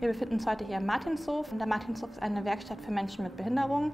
Wir befinden uns heute hier im Martinshof. Und der Martinshof ist eine Werkstatt für Menschen mit Behinderung.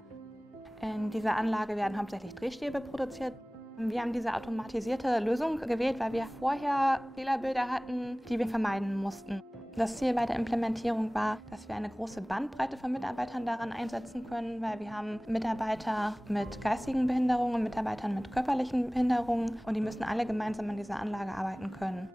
In dieser Anlage werden hauptsächlich Drehstäbe produziert. Wir haben diese automatisierte Lösung gewählt, weil wir vorher Fehlerbilder hatten, die wir vermeiden mussten. Das Ziel bei der Implementierung war, dass wir eine große Bandbreite von Mitarbeitern daran einsetzen können, weil wir haben Mitarbeiter mit geistigen Behinderungen, Mitarbeitern mit körperlichen Behinderungen und die müssen alle gemeinsam an dieser Anlage arbeiten können.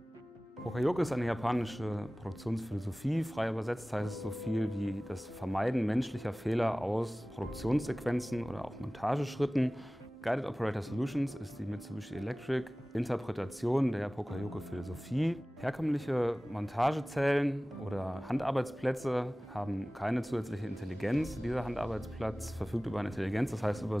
Pokayoke ist eine japanische Produktionsphilosophie. Frei übersetzt heißt es so viel wie das Vermeiden menschlicher Fehler aus Produktionssequenzen oder auch Montageschritten Guided Operator Solutions ist die Mitsubishi Electric Interpretation der Pokayoke-Philosophie. Herkömmliche Montagezellen oder Handarbeitsplätze haben keine zusätzliche Intelligenz. Dieser Handarbeitsplatz verfügt über eine Intelligenz, das heißt über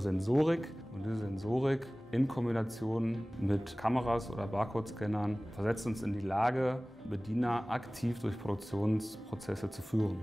Sensorik. Und diese Sensorik in Kombination mit Kameras oder Barcode-Scannern versetzt uns in die Lage, Bediener aktiv durch Produktionsprozesse zu führen.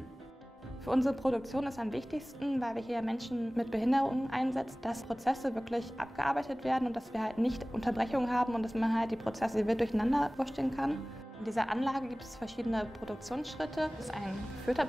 Für unsere Produktion ist am wichtigsten, weil wir hier Menschen mit Behinderungen einsetzen, dass Prozesse wirklich abgearbeitet werden und dass wir halt nicht Unterbrechungen haben und dass man halt die Prozesse wild durcheinander vorstellen kann. In dieser Anlage gibt es verschiedene Produktionsschritte. Das ist ein geführter.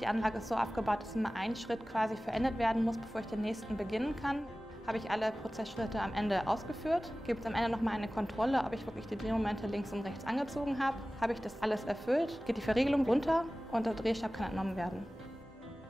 Die Anlage ist so aufgebaut, dass immer ein Schritt quasi verendet werden muss, bevor ich den nächsten beginnen kann. Habe ich alle Prozessschritte am Ende ausgeführt? Gibt es am Ende nochmal eine Kontrolle, ob ich wirklich die Drehmomente links und rechts angezogen habe? Habe ich das alles erfüllt? Geht die Verriegelung runter und der Drehstab kann entnommen werden?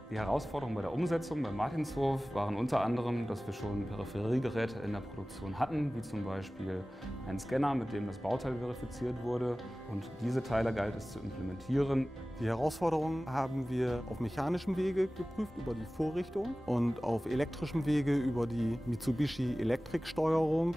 Die Herausforderungen bei der Umsetzung beim Martinshof waren unter anderem, dass wir schon Peripheriegeräte in der Produktion hatten, wie zum Beispiel einen Scanner, mit dem das Bauteil verifiziert wurde. Und diese Teile galt es zu implementieren. Die Herausforderungen haben wir auf mechanischem Wege geprüft über die Vorrichtung und auf elektrischem Wege über die Mitsubishi Elektriksteuerung.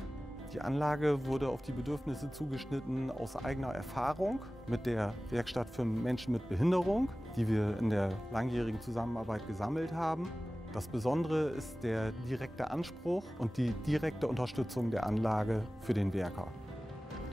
Die Anlage wurde auf die Bedürfnisse zugeschnitten aus eigener Erfahrung mit der Werkstatt für Menschen mit Behinderung, die wir in der langjährigen Zusammenarbeit gesammelt haben. Das Besondere ist der direkte Anspruch und die direkte Unterstützung der Anlage für den Werker.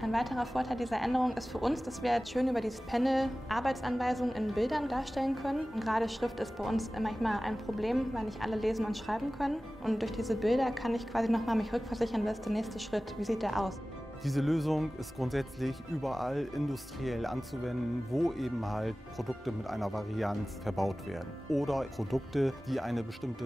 Ein weiterer Vorteil dieser Änderung ist für uns, dass wir jetzt schön über dieses Panel Arbeitsanweisungen in Bildern darstellen können. Und gerade Schrift ist bei uns manchmal ein Problem, weil nicht alle lesen und schreiben können. Und durch diese Bilder kann ich quasi nochmal mich rückversichern, was ist der nächste Schritt, wie sieht der aus. Diese Lösung ist grundsätzlich überall industriell anzuwenden, wo eben halt Produkte mit einer Varianz verbaut werden oder Produkte, die eine bestimmte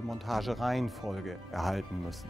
Montagereihenfolge erhalten müssen.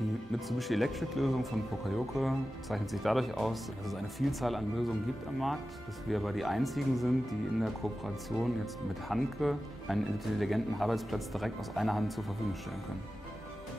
Die Mitsubishi Electric-Lösung von Pokayoke zeichnet sich dadurch aus, dass es eine Vielzahl an Lösungen gibt am Markt, dass wir aber die einzigen sind, die in der Kooperation jetzt mit Hanke einen intelligenten Arbeitsplatz direkt aus einer Hand zur Verfügung stellen können.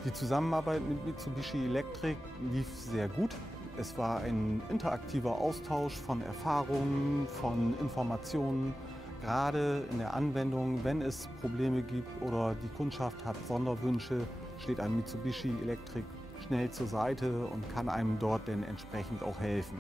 Die Zusammenarbeit mit Mitsubishi Electric lief sehr gut. Es war ein interaktiver Austausch von Erfahrungen, von Informationen, gerade in der Anwendung, wenn es Probleme gibt oder die Kundschaft hat Sonderwünsche, steht ein Mitsubishi Electric schnell zur Seite und kann einem dort denn entsprechend auch helfen.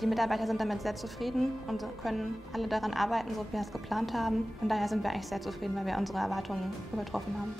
Die Mitarbeiter sind damit sehr zufrieden und können alle daran arbeiten, so wie wir es geplant haben. Und daher sind wir eigentlich sehr zufrieden, weil wir unsere Erwartungen übertroffen haben.